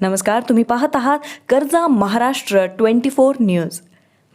नमस्कार तुम्ही पाहत आहात कर्जा Maharashtra twenty four news.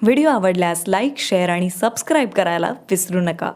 Video आवडल्यास लाईक शेअर आणि सबस्क्राईब करायला विसरू नका.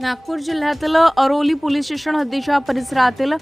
नागपूर जिल्ह्यातील अरोली पोलीस स्टेशन हद्दीच्या परिसरातील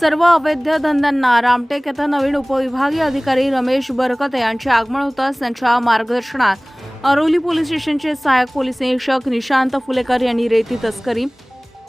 सर्व अवैध धंद्यांना रामटेक येथे नवीन उपविभागीय अधिकारी रमेश बरकते यांचे आगमन होताच त्यांच्या मार्गदर्शनात अरोली पोलीस स्टेशनचे सहाय्यक पोलीस निरीक्षक निशांत फुलेकर यांनी रेती तस्करी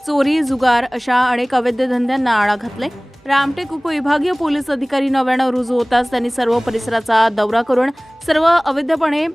चोरी जुगार अशा अनेक अवैध धंद्यांना आळा घातले रामटेक उपविभागीय पोलीस अधिकारी नव्यानं रुजू होताच त्यांनी सर्व परिसराचा दौरा करून सर्व अवैधपणे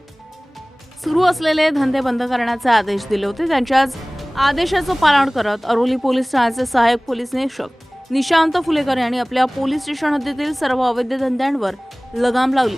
सुरू असलेले धंदे बंद करण्याचे आदेश दिले होते. त्यांच्याच आदेशाचं पालन करत अरोली पोलीस ठाण्याचे सहाय्यक पोलीस निरीक्षक निशांत फुलेकर यांनी आपल्या पोलीस स्टेशन हद्दीतील सर्व अवैध धंद्यांवर लगाम लावली.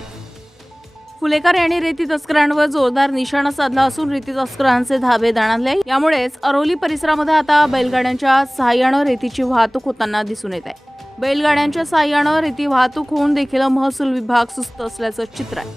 फुलेकर यांनी रेती तस्करांवर जोरदार निशाणा साधला असून रेती तस्करांचे धाबे दाणाले यामुळेच अरोली परिसरामध्ये आता बैलगाड्यांच्या सहाय्यानं रेतीची वाहतूक होताना दिसून येत आहे. बैलगाड्यांच्या साह्यानं रेती वाहतूक होऊन देखील महसूल विभाग सुस्त असल्याचं चित्र आहे.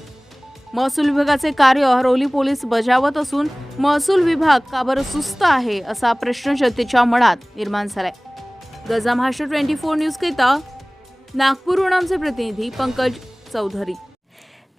महसूल विभागाचे कार्य हरवली पोलीस बजावत असून महसूल विभाग का बरं सुस्त आहे असा प्रश्न जनतेच्या मनात निर्माण झालाय. गजा महाराष्ट्र ट्वेंटी फोर न्यूज करिता नागपूरहून आमचे प्रतिनिधी पंकज चौधरी.